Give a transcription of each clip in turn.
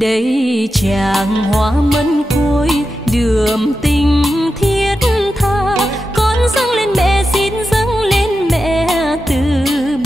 đây chàng hoa mẫn cuối đường tình thiết tha. Con dâng lên mẹ, xin dâng lên mẹ từ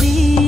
bi.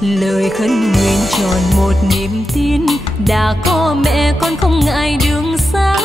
Lời khấn nguyện tròn một niềm tin, đã có mẹ con không ngại đường xa.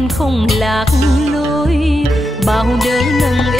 con không lạc lối. Bao đời nâng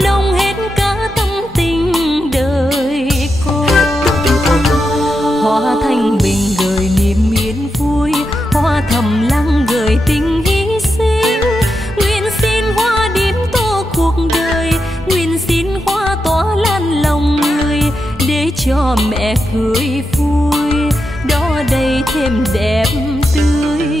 em đẹp tươi.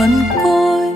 mân côi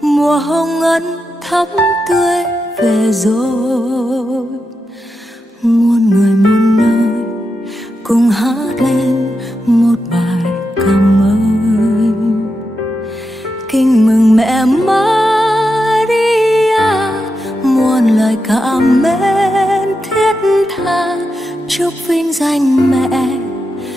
mùa hồng ân thắm tươi về rồi.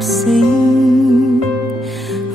sinh.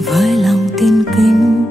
Với lòng tin kính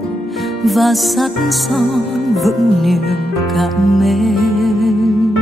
và sắt son vững niềm cảm mến.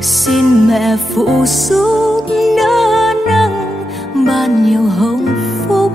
Xin mẹ phụ giúp đỡ nâng ban nhiều hồng phúc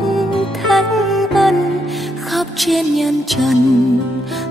thánh ân khắp trên nhân trần.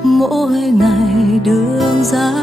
Mỗi ngày đường dài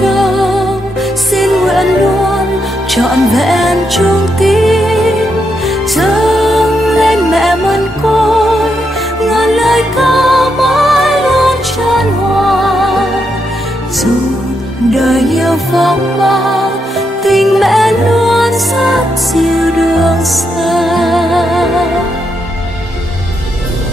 trong. Xin nguyện luôn trọn vẹn trung tín dâng lên mẹ mân côi, ngàn lời ca mãi luôn tràn hòa. Dù đời nhiều phong ba tình mẹ luôn sát dịu đường xa.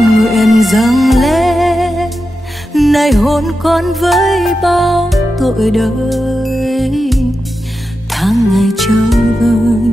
Nguyện dâng lên. Này hôn con với bao tội đời, tháng ngày chơi vơi,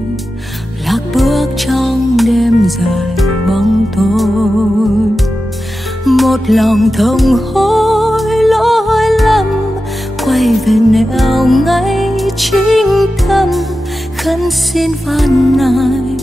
lạc bước trong đêm dài bóng tối. Một lòng thông hối lỗi lầm, quay về nẻo ngay chính tâm khấn xin van nài.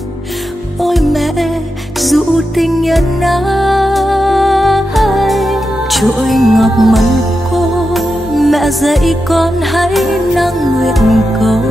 Ôi mẹ dụ tình nhân ai chuỗi ngọc mẫn cô, mẹ dạy con hãy năng nguyện cầu.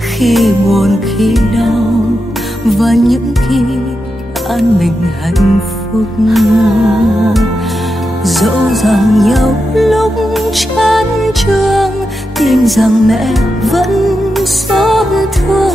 Khi buồn, khi đau, và những khi an bình hạnh phúc. Dẫu rằng nhiều lúc chán trường tin rằng mẹ vẫn xót thương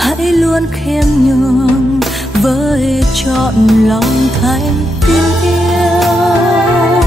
hãy luôn khiêm nhường với trọn lòng thành kính. yêu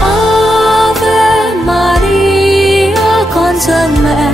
Ave Maria, con dâng mẹ,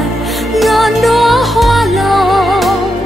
ngọn đóa hoa lòng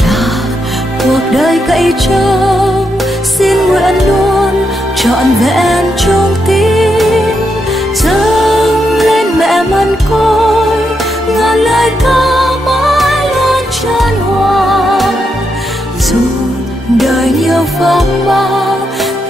là cuộc đời cậy trông xin nguyện luôn trọn vẹn trung phong ba,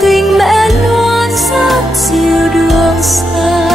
tình mẹ luôn sát dịu đường xa.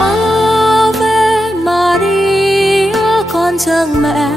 Ave Maria con dâng mẹ,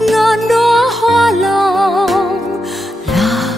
ngàn đóa hoa lòng. Là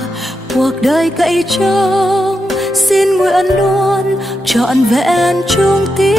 cuộc đời cậy trông xin nguyện luôn trọn vẹn trung tín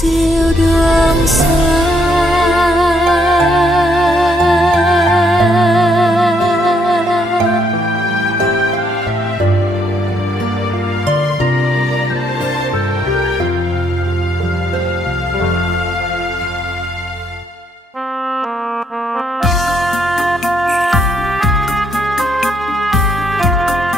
siêu đường xa.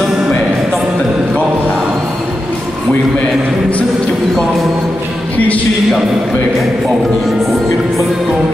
Sơn dân mẹ tâm tình con thảo. Nguyện mẹ thương giúp chúng con khi suy gẫm về các bầu nhiệm của kinh vân côn.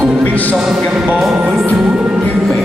Cùng biết sống gắn bó với chúa như mẹ.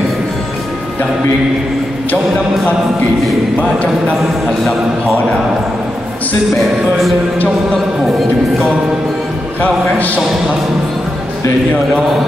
Đặc biệt, trong năm thánh kỷ niệm 300 năm thành lập họ đạo, xin mẹ khơi lên trong tâm hồn chúng con khao khát sống thánh để nhờ đó,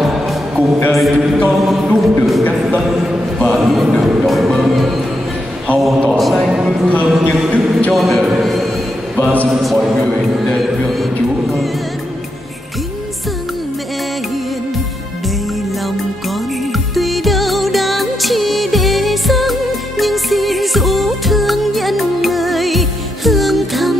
cuộc đời chúng con luôn được canh tân và luôn được đổi mới hầu tỏ ra hương thơm nhân đức cho đời, và giúp mọi người đến được Chúa.